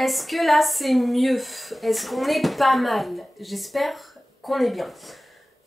Est-ce que là c'est mieux? Est-ce qu'on est pas mal? J'espère qu'on est bien.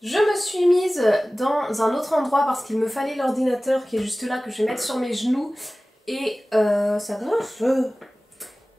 Je me suis mise dans un autre endroit parce qu'il me fallait l'ordinateur qui est juste là que je vais mettre sur mes genoux et euh, ça grince.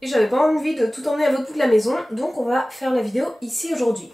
Et j'avais pas envie de tout emmener à l'autre bout de la maison donc on va faire la vidéo ici aujourd'hui.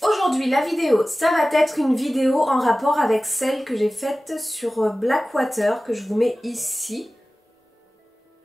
Aujourd'hui la vidéo ça va être une vidéo en rapport avec celle que j'ai faite sur Blackwater que je vous mets ici.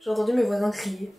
J'ai entendu mes voisins crier.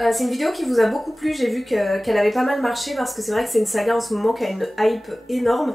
Euh, c'est une vidéo qui vous a beaucoup plu, j'ai vu qu'elle avait pas mal marché parce que c'est vrai que c'est une saga en ce moment qui a une hype énorme.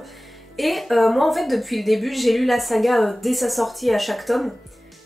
Et euh, moi en fait depuis le début j'ai lu la saga euh, dès sa sortie à chaque tome.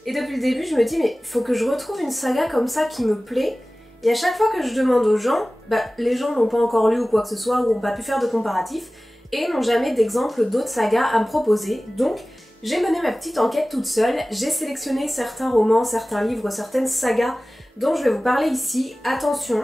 Et depuis le début je me dis mais faut que je retrouve une saga comme ça qui me plaît. Et à chaque fois que je demande aux gens, bah, les gens n'ont pas encore lu ou quoi que ce soit ou n'ont pas pu faire de comparatif et n'ont jamais d'exemple d'autres sagas à me proposer. Donc j'ai mené ma petite enquête toute seule, j'ai sélectionné certains romans, certains livres, certaines sagas dont je vais vous parler ici. Attention,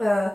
euh,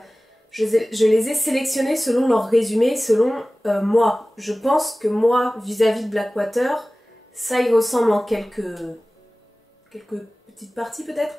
je, les ai sélectionnés selon leur résumé, selon euh, moi. Je pense que moi, vis-à-vis de Blackwater, ça y ressemble en quelques, quelques petites parties peut-être,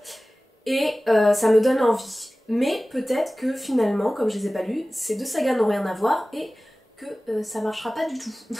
et euh, ça me donne envie. Mais peut-être que finalement, comme je les ai pas lus, ces deux sagas n'ont rien à voir et que ça marchera pas du tout.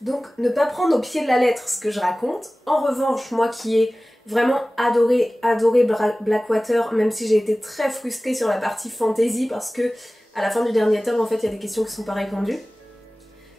Donc ne pas prendre au pied de la lettre ce que je raconte. En revanche, moi qui ai vraiment adoré, adoré Blackwater, même si j'ai été très frustrée sur la partie fantasy parce que à la fin du dernier tome, en fait, il y a des questions qui sont pas répondues.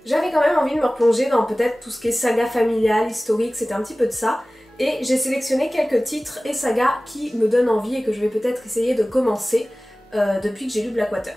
J'avais quand même envie de me replonger dans peut-être tout ce qui est saga familiale, historique, c'était un petit peu de ça. Et j'ai sélectionné quelques titres et sagas qui me donnent envie et que je vais peut-être essayer de commencer euh, depuis que j'ai lu Blackwater.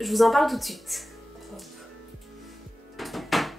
Je vous en parle tout de suite.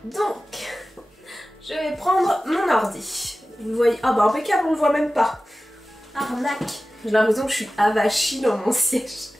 Donc, je vais prendre mon ordi. Vous voyez Ah bah impeccable, on le voit même pas. Arnaque J'ai l'impression que je suis avachie dans mon siège.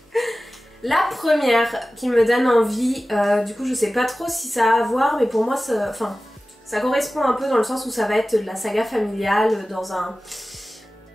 La première qui me donne envie, euh, du coup je sais pas trop si ça a à voir, mais pour moi ça, enfin, ça correspond un peu dans le sens où ça va être de la saga familiale dans un,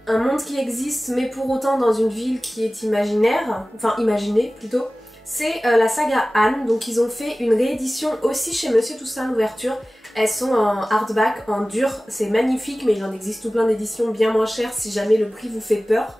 un monde qui existe, mais pour autant dans une ville qui est imaginaire, enfin imaginée plutôt. C'est euh, la saga Anne, donc ils ont fait une réédition aussi chez Monsieur Toussaint l'ouverture. Elles sont en hardback, en dur, c'est magnifique, mais il en existe tout plein d'éditions bien moins chères si jamais le prix vous fait peur.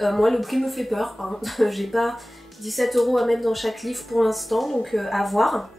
Euh, moi, le prix me fait peur, hein. j'ai pas 17 euros à mettre dans chaque livre pour l'instant, donc euh, à voir.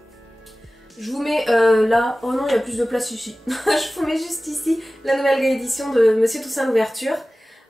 Je vous mets là, oh non il y a plus de place ici, je vous mets juste ici la nouvelle réédition de Monsieur Toussaint l'ouverture.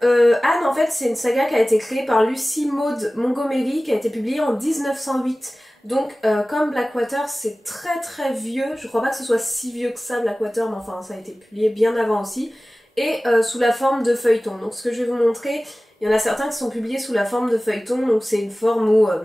Anne en fait c'est une saga qui a été créée par Lucie Maud Montgomery qui a été publiée en 1908 donc euh, comme Blackwater c'est très très vieux, je crois pas que ce soit si vieux que ça Blackwater mais enfin ça a été publié bien avant aussi, et euh, sous la forme de feuilleton. Donc ce que je vais vous montrer, il y en a certains qui sont publiés sous la forme de feuilleton, donc c'est une forme où euh,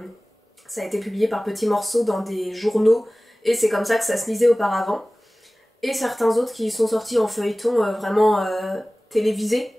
ça a été publié par petits morceaux dans des journaux. Et c'est comme ça que ça se lisait auparavant. Et certains autres qui sont sortis en feuilleton vraiment télévisé,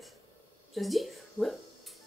ça se dit Ouais.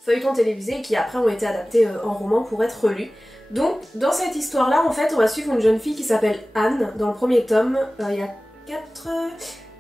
Feuilleton télévisé et qui après ont été adaptés en roman pour être relus. Donc, dans cette histoire-là, en fait, on va suivre une jeune fille qui s'appelle Anne, dans le premier tome. Euh, il y a 4...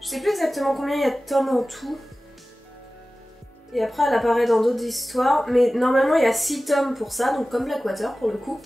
Je sais plus exactement combien il y a de tomes en tout. Et après, elle apparaît dans d'autres histoires. Mais normalement, il y a 6 tomes pour ça, donc comme Blackwater pour le coup.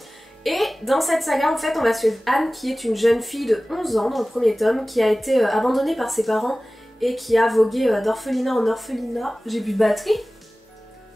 Et dans cette saga, en fait, on va suivre Anne, qui est une jeune fille de 11 ans dans le premier tome, qui a été euh, abandonnée par ses parents et qui a vogué euh, d'orphelinat en orphelinat. J'ai plus de batterie.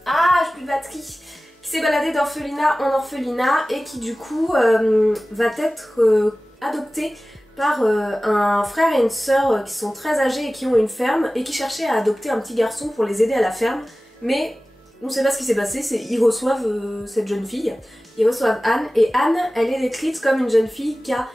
Ah, j'ai plus de batterie. Qui s'est baladé d'orphelinat en orphelinat et qui du coup euh, va être euh, adopté par un frère et une sœur qui sont très âgés et qui ont une ferme et qui cherchaient à adopter un petit garçon pour les aider à la ferme. Mais on ne sait pas ce qui s'est passé, ils reçoivent cette jeune fille, ils reçoivent Anne et Anne elle est décrite comme une jeune fille qui a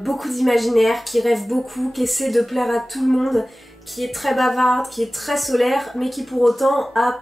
beaucoup d'imaginaire, qui rêve beaucoup, qui essaie de plaire à tout le monde, qui est très bavarde, qui est très solaire mais qui pour autant a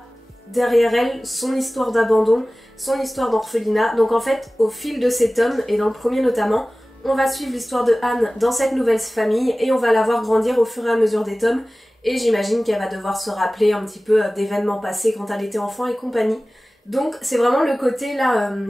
derrière elle son histoire d'abandon, son histoire d'orphelinat. Donc en fait, au fil de ces tomes, et dans le premier notamment, on va suivre l'histoire de Anne dans cette nouvelle famille et on va la voir grandir au fur et à mesure des tomes. Et j'imagine qu'elle va devoir se rappeler un petit peu euh, d'événements passés quand elle était enfant et compagnie. Donc c'est vraiment le côté là, euh,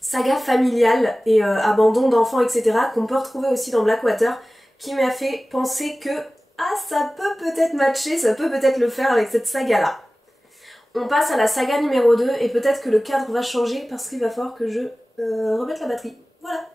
saga familiale et euh, abandon d'enfants, etc. qu'on peut retrouver aussi dans Blackwater, qui m'a fait penser que ah ça peut peut-être matcher, ça peut peut-être le faire avec cette saga là. On passe à la saga numéro 2 et peut-être que le cadre va changer parce qu'il va falloir que je euh, remette la batterie. Voilà.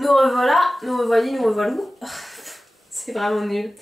Nous revoilà, nous revoilà, nous revoilà. C'est vraiment nul.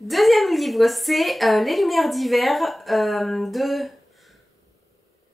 Deuxième livre, c'est euh, Les Lumières d'hiver euh, de...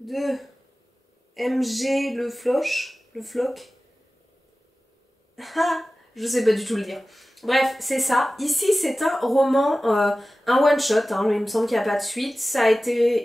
de... MG Le Floch Le Floc Ah Je sais pas du tout le dire. Bref, c'est ça. Ici, c'est un roman, euh, un one-shot, hein, il me semble qu'il n'y a pas de suite.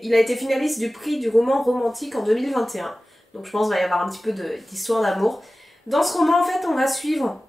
Il a été finaliste du prix du roman romantique en 2021. Donc je pense qu'il va y avoir un petit peu d'histoire d'amour. Dans ce roman, en fait, on va suivre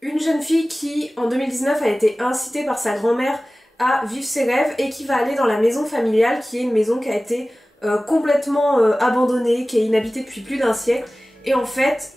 une jeune fille qui, en 2019, a été incitée par sa grand-mère à vivre ses rêves et qui va aller dans la maison familiale, qui est une maison qui a été euh, complètement euh, abandonnée, qui est inhabitée depuis plus d'un siècle. Et en fait,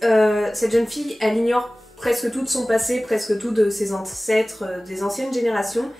cette jeune fille, elle ignore presque tout de son passé, presque tout de ses ancêtres, des anciennes générations.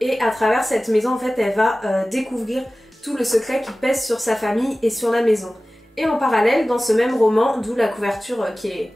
Et à travers cette maison, en fait, elle va découvrir tout le secret qui pèse sur sa famille et sur la maison. Et en parallèle, dans ce même roman, d'où la couverture qui est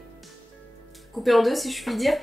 coupée en deux si je puis dire,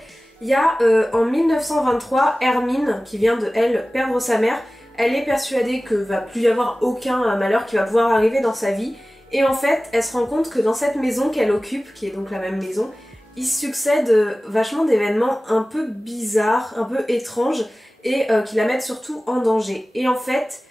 il y a en 1923 Hermine qui vient de elle perdre sa mère elle est persuadée que va plus y avoir aucun malheur qui va pouvoir arriver dans sa vie. Et en fait, elle se rend compte que dans cette maison qu'elle occupe, qui est donc la même maison, il succède euh, vachement d'événements un peu bizarres, un peu étranges, et euh, qui la mettent surtout en danger. Et en fait,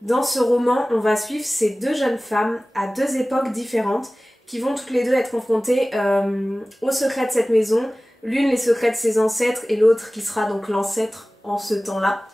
dans ce roman, on va suivre ces deux jeunes femmes à deux époques différentes, qui vont toutes les deux être confrontées euh, aux secrets de cette maison, l'une les secrets de ses ancêtres et l'autre qui sera donc l'ancêtre en ce temps-là.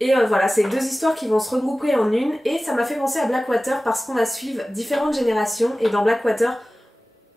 Et euh, voilà, c'est deux histoires qui vont se regrouper en une. Et ça m'a fait penser à Blackwater parce qu'on va suivre différentes générations. Et dans Blackwater,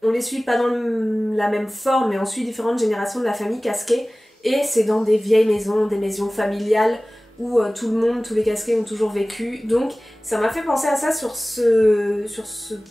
on les suit pas dans la même forme, mais on suit différentes générations de la famille casquée. Et c'est dans des vieilles maisons, des maisons familiales où euh, tout le monde, tous les casquets ont toujours vécu. Donc ça m'a fait penser à ça sur ce, sur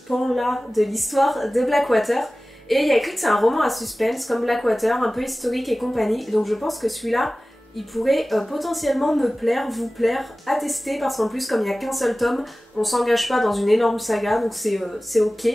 pan-là de l'histoire de Blackwater. Et il y a écrit que c'est un roman à suspense comme Blackwater, un peu historique et compagnie. Donc je pense que celui-là, il pourrait euh, potentiellement me plaire, vous plaire, à tester parce qu'en plus comme il n'y a qu'un seul tome, on s'engage pas dans une énorme saga donc c'est euh, ok.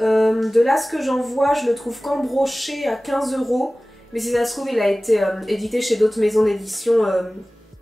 Euh, de là ce que j'en vois, je le trouve qu'embroché à 15 euros, mais si ça se trouve il a été édité chez d'autres maisons d'édition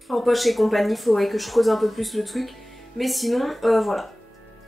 en poche et compagnie, faudrait que je creuse un peu plus le truc, mais sinon voilà.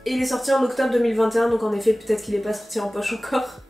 Et il est sorti en octobre 2021 donc en effet peut-être qu'il n'est pas sorti en poche encore.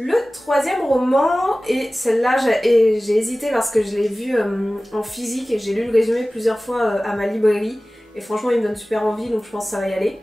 Le troisième roman, et celle-là j'ai hésité parce que je l'ai vu euh, en physique et j'ai lu le résumé plusieurs fois euh, à ma librairie et franchement il me donne super envie donc je pense que ça va y aller.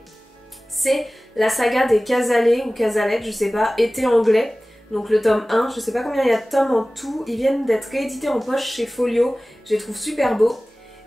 C'est la saga des Casalets ou Casalettes, je sais pas, été anglais. Donc le tome 1, je sais pas combien il y a de tomes en tout, ils viennent d'être réédités en poche chez Folio, je les trouve super beaux.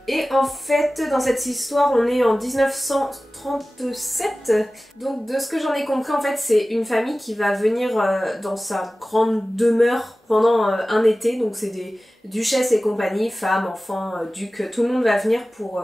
Et en fait, dans cette histoire, on est en 1937. Donc de ce que j'en ai compris, en fait, c'est une famille qui va venir euh, dans sa grande demeure pendant euh, un été. Donc c'est des duchesses et compagnie, femmes, enfants, euh, ducs, tout le monde va venir pour,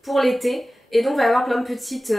pour l'été. Et donc va y avoir plein de petites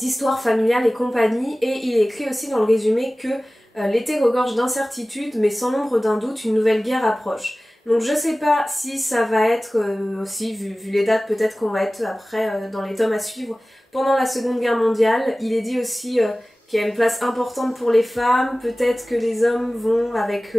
histoires familiales et compagnie. Et il est écrit aussi dans le résumé que l'été regorge d'incertitudes, mais sans l'ombre d'un doute, une nouvelle guerre approche. Donc je sais pas si ça va être euh, aussi, vu, les dates peut-être qu'on va être après euh, dans les tomes à suivre, pendant la Seconde Guerre mondiale. Il est dit aussi euh, qu'il y a une place importante pour les femmes, peut-être que les hommes vont avec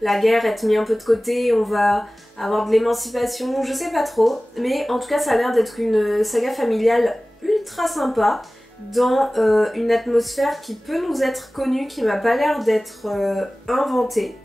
la guerre être mis un peu de côté, on va avoir de l'émancipation, je sais pas trop. Mais en tout cas ça a l'air d'être une saga familiale ultra sympa dans une atmosphère qui peut nous être connue, qui m'a pas l'air d'être inventée.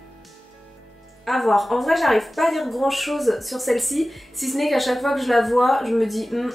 À voir. En vrai, j'arrive pas à dire grand chose sur celle-ci, si ce n'est qu'à chaque fois que je la vois, je me dis, hmm,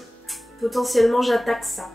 potentiellement j'attaque ça.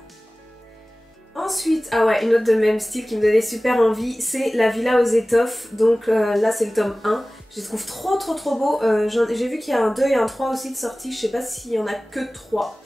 Ensuite, ah ouais, une autre de même style qui me donnait super envie, c'est La Villa aux étoffes. Donc euh, là, c'est le tome 1. Je les trouve trop trop trop beaux. Euh, j'ai vu qu'il y a un 2 et un 3 aussi de sortie. Je sais pas s'il y en a que 3.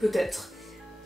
Peut-être.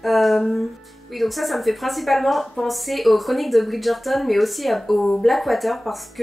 Euh, oui, donc ça, ça me fait principalement penser aux chroniques de Bridgerton, mais aussi au Blackwater, parce que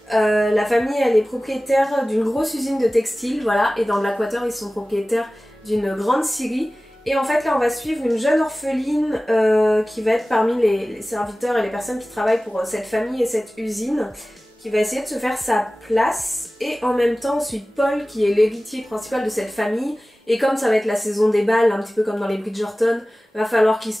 euh, la famille, elle est propriétaire d'une grosse usine de textile, voilà, et dans Blackwater, ils sont propriétaires d'une grande scierie. Et en fait, là, on va suivre une jeune orpheline euh, qui va être parmi les, serviteurs et les personnes qui travaillent pour euh, cette famille et cette usine, qui va essayer de se faire sa place. Et en même temps, ensuite, Paul, qui est l'héritier principal de cette famille, et comme ça va être la saison des balles, un petit peu comme dans les Bridgerton, va falloir qu'il se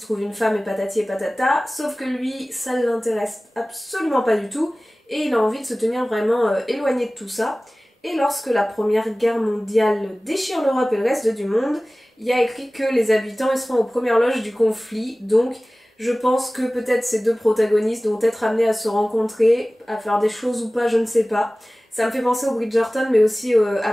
trouve une femme et patati et patata. Sauf que lui, ça ne l'intéresse absolument pas du tout. Et il a envie de se tenir vraiment euh, éloigné de tout ça. Et lorsque la première guerre mondiale déchire l'Europe et le reste du monde, il y a écrit que les habitants seront aux premières loges du conflit. Donc je pense que peut-être ces deux protagonistes vont être amenés à se rencontrer, à faire des choses ou pas, je ne sais pas. Ça me fait penser au Bridgerton mais aussi à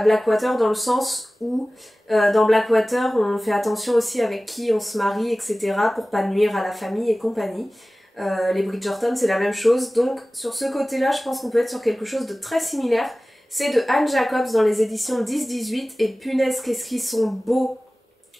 Blackwater dans le sens où dans Blackwater on fait attention aussi avec qui on se marie etc pour pas nuire à la famille et compagnie. les Bridgerton c'est la même chose donc sur ce côté là je pense qu'on peut être sur quelque chose de très similaire. C'est de Anne Jacobs dans les éditions 10-18 et punaise qu'est-ce qu'ils sont beaux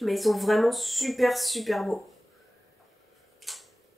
mais ils sont vraiment super super beaux.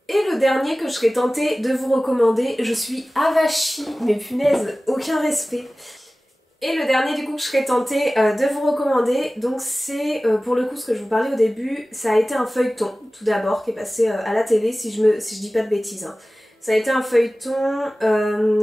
Et le dernier que je serais tentée de vous recommander, je suis avachie, mais punaise, aucun respect. Et le dernier du coup que je serais tentée euh, de vous recommander, donc c'est euh, pour le coup ce que je vous parlais au début, ça a été un feuilleton tout d'abord qui est passé euh, à la télé si je, me, dis pas de bêtises. Hein. Ça a été un feuilleton,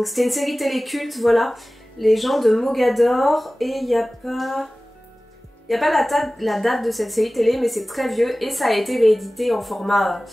c'était une série téléculte, voilà, les gens de Mogador et il n'y a pas... Il n'y a pas la, date de cette série télé mais c'est très vieux et ça a été réédité en format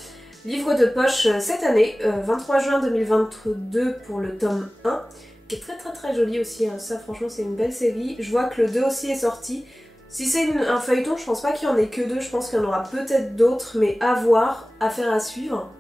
livre de poche cette année, 23 juin 2022 pour le tome 1 qui est très très très joli aussi, hein. ça franchement c'est une belle série. Je vois que le 2 aussi est sorti. Si c'est un feuilleton, je pense pas qu'il y en ait que deux, je pense qu'il y en aura peut-être d'autres, mais à voir, à faire à suivre.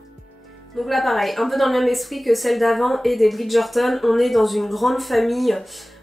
Donc là pareil, un peu dans le même esprit que celle d'avant et des Bridgerton, on est dans une grande famille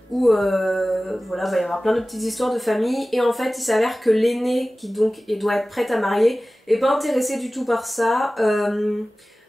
où euh, voilà, va y avoir plein de petites histoires de famille et en fait il s'avère que l'aînée qui donc doit être prête à marier est pas intéressée du tout par ça. Euh,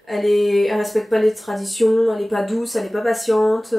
elle est, elle respecte pas les traditions, elle est pas douce, elle est pas patiente.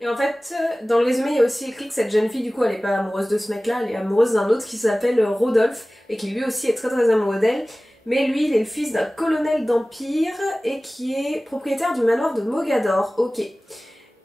Et en fait, dans le résumé, il y a aussi écrit que cette jeune fille, du coup, elle est pas amoureuse de ce mec-là, elle est amoureuse d'un autre qui s'appelle Rodolphe et qui lui aussi est très très amoureux d'elle. Mais lui, il est le fils d'un colonel d'Empire et qui est propriétaire du manoir de Mogador. Ok.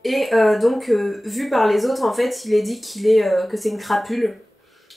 Et euh, donc, euh, vu par les autres, en fait, il est dit qu'il est, que c'est une crapule.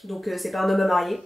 Donc, c'est pas un homme à marier.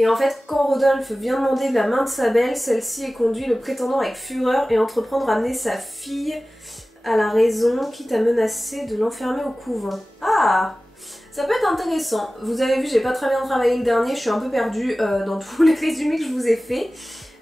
Et en fait, quand Rodolphe vient demander la main de sa belle, celle-ci est conduit le prétendant avec fureur et entreprendre de ramener sa fille à la raison, quitte à menacer de l'enfermer au couvent. Ah Ça peut être intéressant. Vous avez vu, j'ai pas très bien travaillé le dernier, je suis un peu perdue euh, dans tous les résumés que je vous ai fait.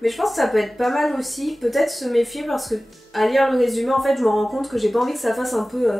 Mais je pense que ça peut être pas mal aussi. Peut-être se méfier parce que à lire le résumé, en fait, je me rends compte que j'ai pas envie que ça fasse un peu euh,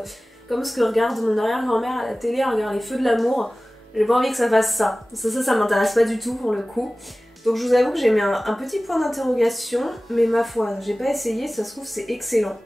comme ce que regarde mon arrière-grand-mère à la télé, regarde les feux de l'amour. J'ai pas envie que ça fasse ça. Ça, ça, ça m'intéresse pas du tout pour le coup. Donc je vous avoue que j'ai mis un, petit point d'interrogation, mais ma foi, j'ai pas essayé, ça se trouve c'est excellent.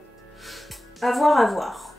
À voir, à voir.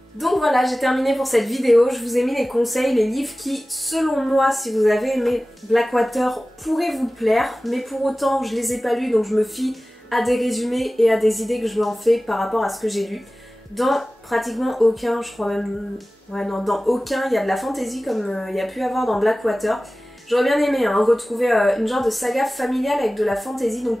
Donc voilà, j'ai terminé pour cette vidéo. Je vous ai mis les conseils, les livres qui, selon moi, si vous avez aimé Blackwater, pourraient vous plaire. Mais pour autant, je les ai pas lus, donc je me fie à des résumés et à des idées que je m'en fais par rapport à ce que j'ai lu. Dans pratiquement aucun, je crois même... Ouais non, dans aucun, il y a de la fantasy comme euh, il y a pu avoir dans Blackwater. J'aurais bien aimé hein, retrouver euh, une genre de saga familiale avec de la fantasy, donc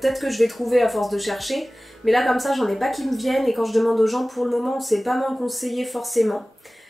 peut-être que je vais trouver à force de chercher. Mais là comme ça, j'en ai pas qui me viennent et quand je demande aux gens pour le moment, c'est pas m'en conseiller forcément.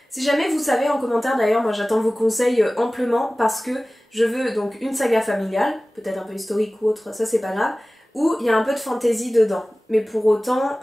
Si jamais vous savez en commentaire d'ailleurs, moi j'attends vos conseils euh, amplement parce que je veux donc une saga familiale, peut-être un peu historique ou autre, ça c'est pas grave, où il y a un peu de fantasy dedans. Mais pour autant,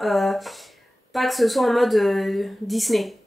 pas que ce soit en mode euh, Disney,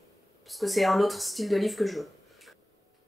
parce que c'est un autre style de livre que je veux.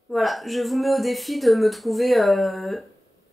Voilà, je vous mets au défi de me trouver euh,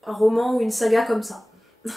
un roman ou une saga comme ça.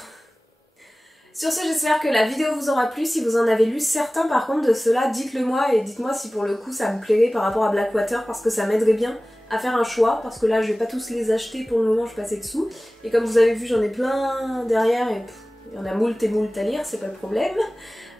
Sur ce, j'espère que la vidéo vous aura plu. Si vous en avez lu certains par contre de cela, dites-le moi et dites-moi si pour le coup ça me plairait par rapport à Blackwater parce que ça m'aiderait bien à faire un choix parce que là je vais pas tous les acheter pour le moment, je passe dessous. Et comme vous avez vu, j'en ai plein derrière et il y en a moult et moult à lire, c'est pas le problème.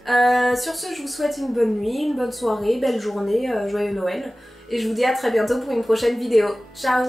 Euh, sur ce, je vous souhaite une bonne nuit, une bonne soirée, belle journée, euh, joyeux Noël. Et je vous dis à très bientôt pour une prochaine vidéo. Ciao